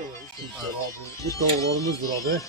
abi. Bu tavuklarımızdır abi.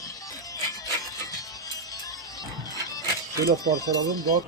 Şöyle parçaladım bak.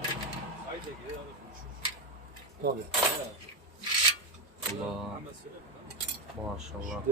Tabii. Allah. Maşallah.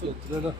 Getirelim.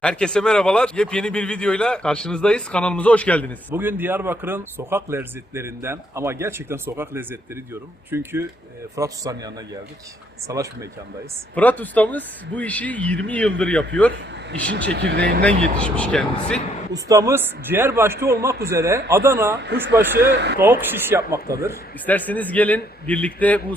Herkese merhabalar. Yepyeni bir videoyla karşınızdayız. Kanalımıza hoş geldiniz. Bugün Diyarbakır'ın sokak lezzetlerinden ama gerçekten sokak lezzetleri diyorum. Çünkü e, Fırat Usta'nın yanına geldik. Salaş bir mekandayız. Fırat ustamız bu işi 20 yıldır yapıyor. İşin çekirdeğinden yetişmiş kendisi. Ustamız ciğer başta olmak üzere Adana, kuşbaşı, tavuk şiş yapmaktadır. İsterseniz gelin birlikte bu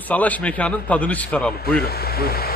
salaş mekanın tadını çıkaralım. Buyurun. Buyurun.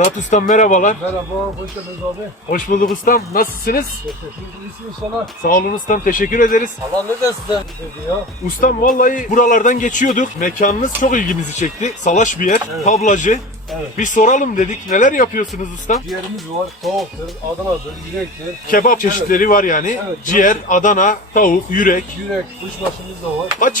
Fırat ustam merhabalar. Merhaba, hoş geldiniz abi. Hoş bulduk ustam. Nasılsınız? Teşekkür iyisin inşallah. Sağ olun ustam. Teşekkür ederiz. Allah neden size dedi ya? Ustam vallahi buralardan geçiyorduk. Mekanınız çok ilgimizi çekti. Salaş bir yer, tablacı. Evet. Bir soralım dedik. Neler yapıyorsunuz ustam? Ciğerimiz var, tavuktur, Adana'dır, yürektir. Kebap çeşitleri var yani. Evet. Ciğer, Adana, tavuk, yürek. Yürek, kuşbaşımız da var. Kaç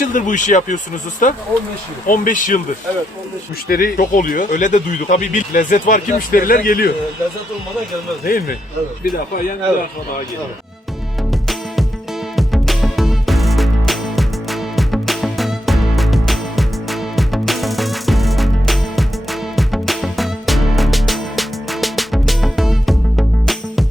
yıldır bu işi yapıyorsunuz usta? 15 yıl. 15 yıldır. Evet, 15 yıl. Müşteri çok oluyor. Öyle de duyduk. Tabii bir lezzet var ki müşteriler Lezzet- geliyor. e, Lezzet olmadan gelmez. Değil mi? Evet. Bir defa yani Evet. bir defa daha geliyor. Ustam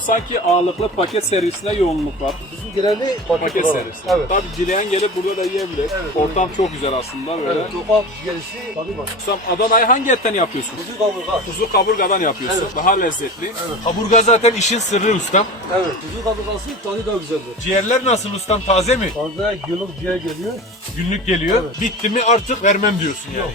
sanki ağırlıklı paket servisine yoğunluk var. Bizim genelde paket, Paket olarak. servisi. Evet. Tabii dileyen gelip burada da yiyebilir. Ortam çok güzel aslında böyle. Evet. Sokak gerisi tabii var. Ustam Adana'yı hangi etten yapıyorsun? Kuzu kaburga. Kuzu kaburgadan yapıyorsun. Evet. Daha lezzetli. Kaburga zaten işin sırrı ustam. Evet. Kuzu kaburgası tadı da güzeldir. Ciğerler nasıl ustam? Taze mi? Fazla yıllık ciğer geliyor. Günlük geliyor. Bitti mi artık vermem diyorsun yani.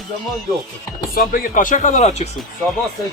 Hiçbir zaman yoktur. Ustam peki kaça kadar açıksın? Sabah 8,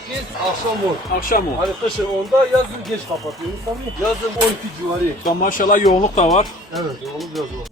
akşam 10. Akşam o. Hani kışın 10'da yazın geç kapatıyoruz tabii. Yazın 12 civarı. Ustam maşallah yoğunluk da var. Evet. Yolu biraz var.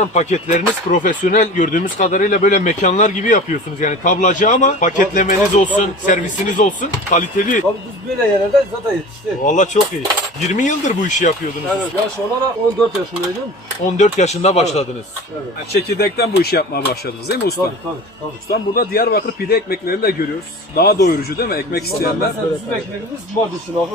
Ustam paketleriniz profesyonel gördüğümüz kadarıyla böyle mekanlar gibi yapıyorsunuz. Yani tablacı ama paketlemeniz tabii, olsun, tabii, tabii. servisiniz olsun kaliteli. Tabii biz böyle yerlerde zaten yetiştik. Vallahi çok iyi. 20 yıldır bu işi yapıyordunuz. Evet. Yaş olarak 14 yaşındaydım. 14 yaşında başladınız. Evet. Yani çekirdekten bu işi yapmaya başladınız değil mi usta? Tabii tabii. tabii. Ustam burada Diyarbakır pide ekmeklerini de görüyoruz. Daha doyurucu değil mi? Ekmek isteyenler. Mesela bizim ekmeğimiz Mardin sınavı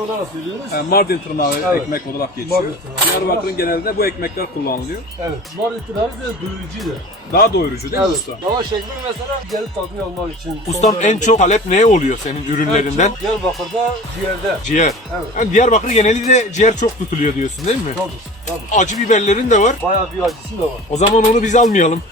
olarak söylüyoruz. Yani Mardin tırnağı Evet. ekmek olarak geçiyor. Tırnağı. Diyarbakır'ın genelinde bu ekmekler kullanılıyor. Evet. Mardin sınavı da duyurucuydu. Daha doyurucu değil mi usta? Lavaş ekmeği mesela geri tadını almak için. Ustam Son en dönemde- çok talep neye oluyor senin ürünlerinden? En çok Diyarbakır'da ciğerde. Ciğer. Evet. Yani Diyarbakır genelinde ciğer çok tutuluyor diyorsun değil mi? Tabii tabii. Acı biberlerin de var. Bayağı bir acısı da var. O zaman onu biz almayalım.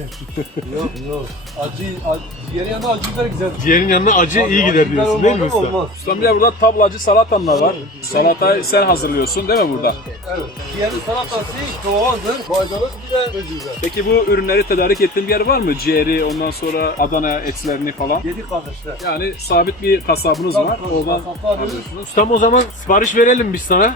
yok yok. Acı, acı ciğerin yanında acı biber güzel. Ciğerin yanına acı Tabii, iyi acı gider biber diyorsun değil mi olmaz mı? usta? Olmaz. Ustam bir de burada tablacı salatam da var. Salatayı sen hazırlıyorsun değil mi burada? Evet. Ciğerin salatası soğandır, maydanoz bir de acı biber. Peki bu ürünleri tedarik ettiğin bir yer var mı? Ciğeri, ondan sonra Adana etlerini falan. Yedi kardeşler. Yani sabit bir kasabınız Tabii, var. Oradan kasapta. Ustam o zaman sipariş verelim biz sana.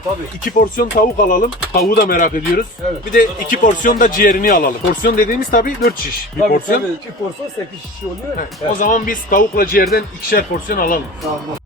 Tabii. İki porsiyon tavuk alalım. Tavuğu da merak ediyoruz. Evet. Bir de iki porsiyon da ciğerini alalım. Porsiyon dediğimiz tabii 4 şiş bir porsiyon. Tabii, iki porsiyon 8 şiş oluyor. O zaman biz tavukla ciğerden ikişer porsiyon alalım. Tamam.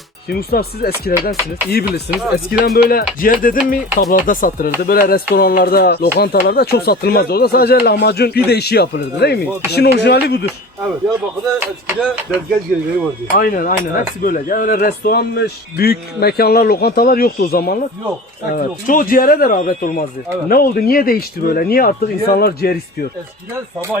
Mustafa siz eskilerdensiniz. İyi bilirsiniz. Eskiden böyle ciğer dedim mi tablarda satılırdı. Böyle restoranlarda, lokantalarda çok satılmazdı. Orada sadece lahmacun pide işi yapılırdı değil mi? İşin orijinali budur. Evet. Diyarbakır'da eskiden dergeç geleneği vardı. Aynen aynen hepsi böyle. Yani öyle restoranmış, büyük mekanlar, lokantalar yoktu o zamanlar. Yok. Evet. yok. Çoğu ciğere de rağbet olmazdı. Ne oldu? Niye değişti böyle? Niye artık insanlar ciğer istiyor? Eskiden sabah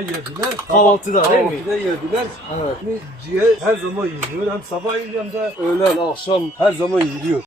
yediler. Kahvaltıda değil mi? Kahvaltıda yediler. Evet. Şimdi ciğer her zaman yiyiliyor. Hem sabah yiyiliyor hem de öğlen, akşam her zaman yiyiliyor.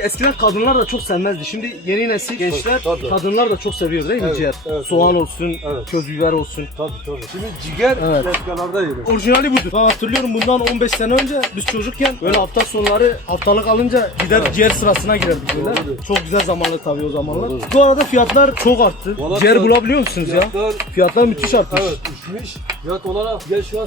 Sanki eskiden kadınlar da çok sevmezdi. Şimdi yeni nesil gençler tabii. kadınlar da çok seviyor değil mi Evet, ciğer? evet, Soğan olsun, Evet. köz biber olsun. Tabii tabii. Şimdi ciğer Evet. tezgahlarda yenir. Orijinali budur. Ben hatırlıyorum bundan 15 sene önce biz çocukken böyle hafta sonları haftalık alınca gider ciğer sırasına girerdik böyle. Doğrudur. Çok güzel zamanlı tabii o zamanlar. Doğrudur. Bu arada fiyatlar çok arttı. Vallahi ciğer fiyat- bulabiliyor musunuz ya? Fiyatlar Fiyatlar müthiş artmış. evet uçmuş. Fiyat olarak gel şu an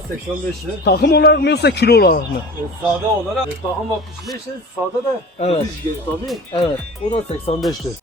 85 lira. Takım olarak mı yoksa kilo olarak mı? E, sade olarak e, takım 65 lira. Sade de Evet. 30 gel tabii. Evet. O da 85 lira.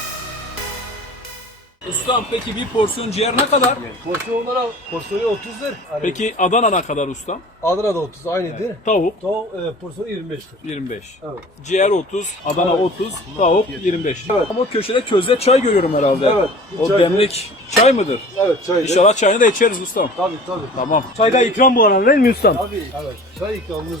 Peki bir porsiyon ciğer ne kadar? Porsiyon olarak porsiyonu 30 lira. Hani Peki Adana ne kadar ustam? Adana'da 30 aynıdır. Tavuk Tavuk e, porsiyonu 25 lira. 25. Evet. Ciğer 30, Adana 30, tavuk 25. Ama köşede közde çay görüyorum herhalde. Evet, O çay- demlik çay mıdır? Evet çay. İnşallah çayını da içeriz ustam. Tabii tabii. Tamam. Çayda ikram bu arada değil mi ustam? Tabii. Evet. Çay ikramımız.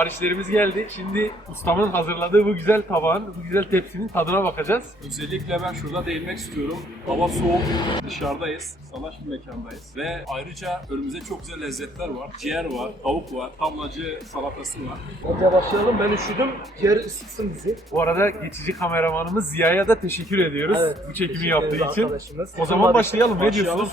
Siparişlerimiz geldi. Şimdi ustamın hazırladığı bu güzel tabağın, bu güzel tepsinin tadına bakacağız. Özellikle ben şurada değinmek istiyorum. Hava soğuk, dışarıdayız, salaş bir mekandayız. Ve ayrıca önümüzde çok güzel lezzetler var. Ciğer var, tavuk var, tablacı salatası var. Önce başlayalım. Ben üşüdüm. Ciğer ısıtsın bizi. Bu arada geçici kameramanımız Ziya'ya da teşekkür ediyoruz bu çekimi yaptığı için. arkadaşımız. O zaman başlayalım. Ne diyorsunuz?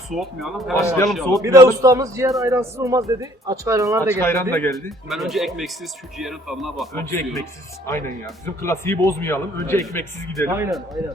soğutmayalım. Hemen Başlayalım, başlayalım. soğut- Bir de ustamız ciğer ayransız olmaz dedi. Açık ayranlar da Açık getirdi. ayran da geldi. Ben önce ekmeksiz şu ciğerin tadına bakmak Önce istiyorum. ekmeksiz. Aynen ya. Bizim klasiği bozmayalım. Önce ekmeksiz gidelim. Aynen aynen.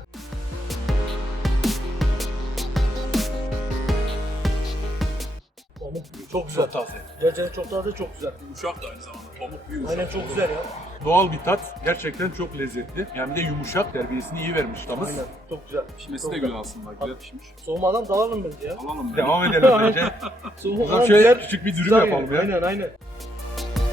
Pamuk çok güzel. Çok taze. Gerçekten çok taze çok güzel. Yumuşak da aynı zamanda. Pamuk bir yumuşak. Aynen çok güzel ya. Doğal bir tat. Gerçekten çok lezzetli. Yani bir de yumuşak. Terbiyesini iyi vermiş ustamız. Aynen çok güzel. Pişmesi Çok de güzel. güzel aslında. Güzel pişmiş. Soğumadan dalalım bence ya. Alalım. Devam edelim önce. O Soğumadan zaman şöyle ciğer küçük bir dürüm güzel yapalım ya. Aynen aynen.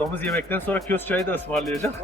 Ustamız yemekten sonra köz çayı da ısmarlayacak.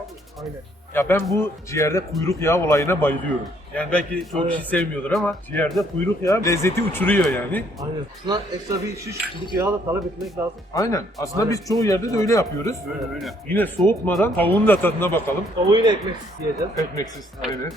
Aynen. Ya ben bu ciğerde kuyruk yağı olayına bayılıyorum. Yani belki çok kişi sevmiyordur ama ciğerde kuyruk yağı lezzeti uçuruyor yani. Aynen. Şuna ekstra bir şiş çubuk yağı da talep etmek lazım. Aynen. Aslında biz çoğu yerde de öyle yapıyoruz. Öyle öyle. Yine soğutmadan tavuğun da tadına bakalım. Tavuğu yine ekmeksiz yiyeceğiz. Ekmeksiz. Aynen.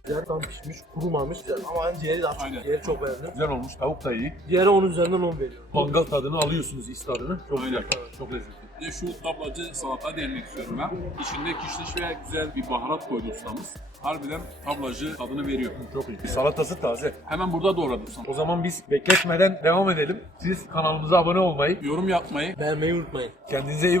Ciğer tam pişmiş, kurumamış. Güzel. Ama ben ciğeri de açtım. Aynen. Ciğeri çok beğendim. Güzel olmuş. Tavuk da iyi. Ciğere 10 üzerinden 10 veriyorum. Mangal tadını alıyorsunuz istadını. Çok Aynen. güzel. Çok lezzetli. Bir de şu tablacı salata denemek istiyorum ben. İçinde kişniş ve güzel bir baharat koydu ustamız. Harbiden tablacı tadını veriyor. Çok iyi. Salatası taze. Hemen burada doğradı ustam. O zaman biz bekletmeden devam edelim. Siz kanalımıza abone olmayı, Yorum yapmayı, Beğenmeyi unutmayın. kendinize iyi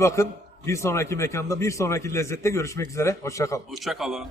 bakın. Bir sonraki mekanda, bir sonraki lezzette görüşmek üzere. Hoşçakalın. hoşça kalın.